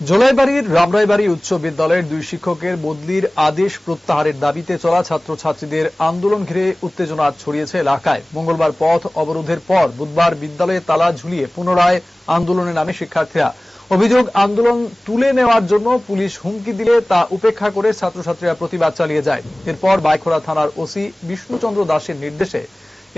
জোলাইবাড়ির রামরাইবাড়ি উচ্চ বিদ্যালয়ের দুই শিক্ষকের বদলির আদেশ প্রত্যাহারের দাবিতে চলা ছাত্রছাত্রীদের আন্দোলন ঘিরে উত্তেজনা ছড়িয়েছে এলাকায়। মঙ্গলবার পথ অবরোধের পর বুধবার বিদ্যালয়ে তালা ঝুলিয়ে পুনরায় আন্দোলনে নামে শিক্ষার্থীরা। অভিযোগ, আন্দোলন তুলে নেওয়ার জন্য পুলিশ হুমকি দিলে তা উপেক্ষা করে ছাত্রছাত্রীরা প্রতিবাদ চালিয়ে যায়। এরপর বাইখোড়া থানার ওসি বিষ্ণুচন্দ্র দাসের নির্দেশে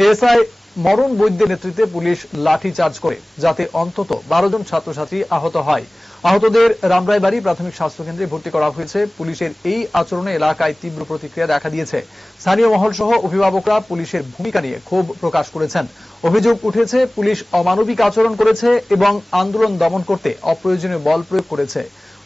এএসআই মরণ বৈদ্যের নেতৃত্বে পুলিশ লাঠি চার্জ করে, যাতে অন্তত বারো জন ছাত্রছাত্রী আহত হয়। আহতদের রামরাইবাড়ি প্রাথমিক স্বাস্থ্য কেন্দ্রে ভর্তি করা হয়েছে। পুলিশের এই আচরণে এলাকায় তীব্র প্রতিক্রিয়া দেখা দিয়েছে। স্থানীয় মহল সহ অভিভাবকরা পুলিশের ভূমিকা নিয়ে ক্ষোভ প্রকাশ করেছেন। অভিযোগ উঠেছে, পুলিশ অমানবিক আচরণ করেছে এবং আন্দোলন দমন করতে অপ্রয়োজনীয় বল প্রয়োগ করেছে।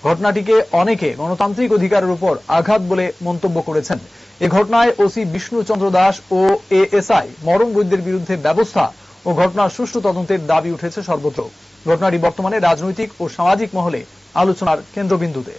ঘটনাটিকে অনেকে গণতান্ত্রিক অধিকারের উপর আঘাত বলে মন্তব্য করেছেন। এ ঘটনায় ওসি বিষ্ণুচন্দ্র দাস ও এএসআই মরম বৈদ্যের বিরুদ্ধে ব্যবস্থা ও ঘটনার সুষ্ঠু তদন্তের দাবি উঠেছে সর্বত্র। ঘটনাটি বর্তমানে রাজনৈতিক ও সামাজিক মহলে আলোচনার কেন্দ্রবিন্দুতে।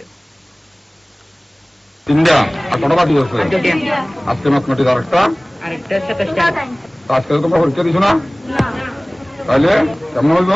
তিনটা আর কটা বাকি আজকে ম্যাথমেটিক্স আর আরেকটা আজকে তোমরা পরীক্ষা দিছো না? তাহলে কেমন হইব?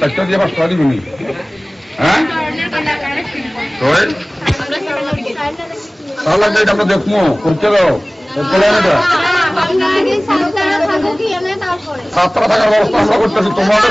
চারটা দিয়ে পাঁচটা দিবনি হ্যাঁ? তাহলে আমরা দেখব পরীক্ষা দাও। পরীক্ষা ছাত্র থাকার ব্যবস্থা আমরা করতেছি তোমাদের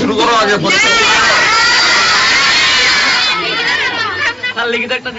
শুরু করো আগে পরীক্ষা লিখিত একটা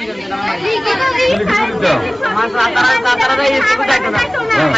হ্যাঁ।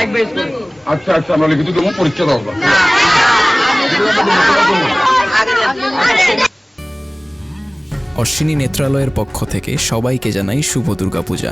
আচ্ছা আচ্ছা আমরা লিখিত দেবো পরীক্ষা দাও অশ্বিনী নেত্রালয়ের পক্ষ থেকে সবাইকে জানাই শুভ দুর্গা পূজা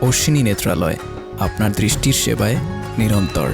অশ্বিনী নেত্রালয়, আপনার দৃষ্টির সেবায় নিরন্তর।